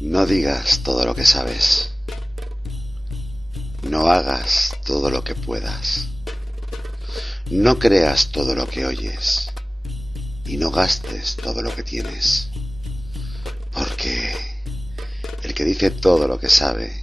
No digas todo lo que sabes. No hagas todo lo que puedas. No creas todo lo que oyes. Y no gastes todo lo que tienes. Porque el que dice todo lo que sabe,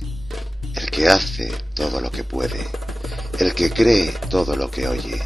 el que hace todo lo que puede, el que cree todo lo que oye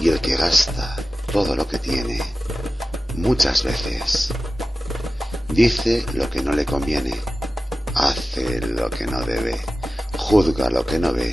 y el que gasta todo lo que tiene, muchas veces Dice lo que no le conviene, hace lo que no debe, juzga lo que no ve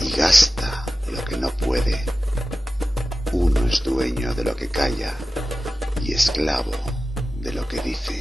y gasta lo que no puede. Uno es dueño de lo que calla y esclavo de lo que dice.